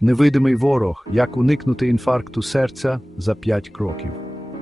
Невидимий ворог, як уникнути інфаркту серця за 5 кроків.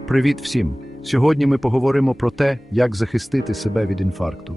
Привіт всім! Сьогодні ми поговоримо про те, як захистити себе від інфаркту.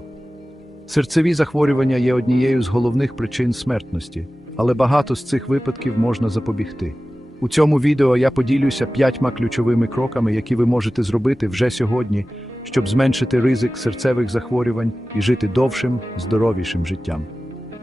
Серцеві захворювання є однією з головних причин смертності, але багато з цих випадків можна запобігти. У цьому відео я поділюся п'ятьма ключовими кроками, які ви можете зробити вже сьогодні, щоб зменшити ризик серцевих захворювань і жити довшим, здоровішим життям.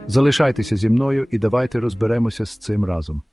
Залишайтеся зі мною і давайте розберемося з цим разом.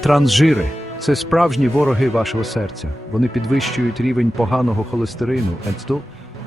Трансжири це справжні вороги вашого серця. Вони підвищують рівень поганого холестерину НСТО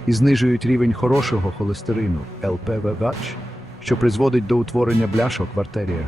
і знижують рівень хорошого холестерину ЛПВВАЧ, що призводить до утворення бляшок в артеріях.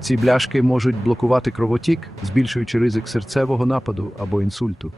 Ці бляшки можуть блокувати кровотік, збільшуючи ризик серцевого нападу або інсульту.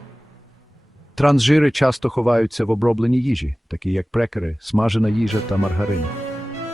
Трансжири часто ховаються в обробленій їжі, такі як прекери, смажена їжа та маргарин.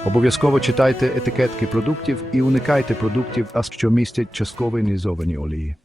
Обов'язково читайте етикетки продуктів і уникайте продуктів, а що містять частково іонізовані олії.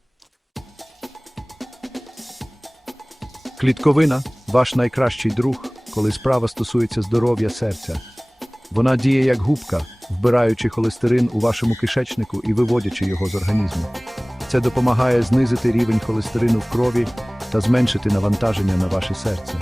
Клітковина ваш найкращий друг, коли справа стосується здоров'я серця. Вона діє як губка, вбираючи холестерин у вашому кишечнику і виводячи його з організму. Це допомагає знизити рівень холестерину в крові та зменшити навантаження на ваше серце.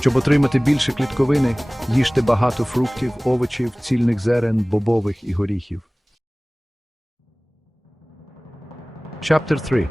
Щоб отримати більше клітковини, їжте багато фруктів, овочів, цільних зерен, бобових і горіхів. Chapter 3.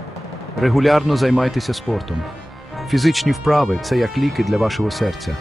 Регулярно займайтеся спортом. Фізичні вправи це як ліки для вашого серця.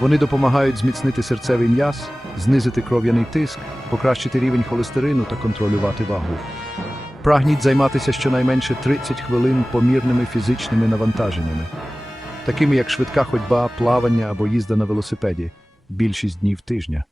Вони допомагають зміцнити серцевий м'яз, знизити кров'яний тиск, покращити рівень холестерину та контролювати вагу. Прагніть займатися щонайменше 30 хвилин помірними фізичними навантаженнями, такими як швидка ходьба, плавання або їзда на велосипеді, більшість днів тижня.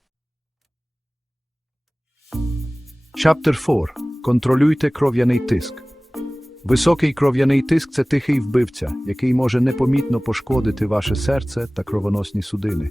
Chapter 4. Контролюйте кров'яний тиск. Високий кров'яний тиск це тихий вбивця, який може непомітно пошкодити ваше серце та кровоносні судини.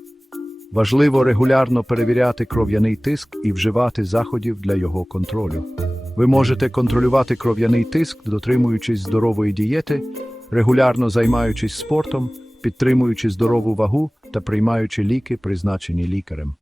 Важливо регулярно перевіряти кров'яний тиск і вживати заходів для його контролю. Ви можете контролювати кров'яний тиск, дотримуючись здорової дієти, регулярно займаючись спортом, підтримуючи здорову вагу та приймаючи ліки, призначені лікарем.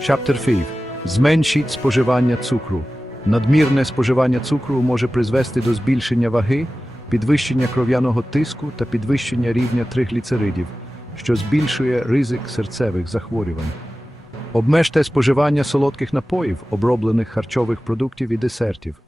Chapter 5. Зменшіть споживання цукру. Надмірне споживання цукру може призвести до збільшення ваги, підвищення кров'яного тиску та підвищення рівня тригліцеридів, що збільшує ризик серцевих захворювань. Обмежте споживання солодких напоїв, оброблених харчових продуктів і десертів.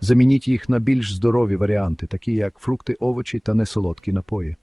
Замініть їх на більш здорові варіанти, такі як фрукти, овочі та несолодкі напої.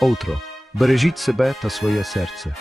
Outro. Бережіть себе та своє серце.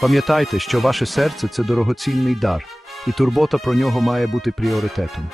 Пам'ятайте, що ваше серце це дорогоцінний дар, і турбота про нього має бути пріоритетом.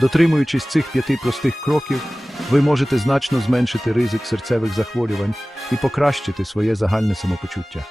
Дотримуючись цих п'яти простих кроків, ви можете значно зменшити ризик серцевих захворювань і покращити своє загальне самопочуття.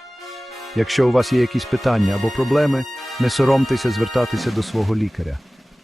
Якщо у вас є якісь питання або проблеми, не соромтеся звертатися до свого лікаря.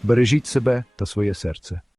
Бережіть себе та своє серце.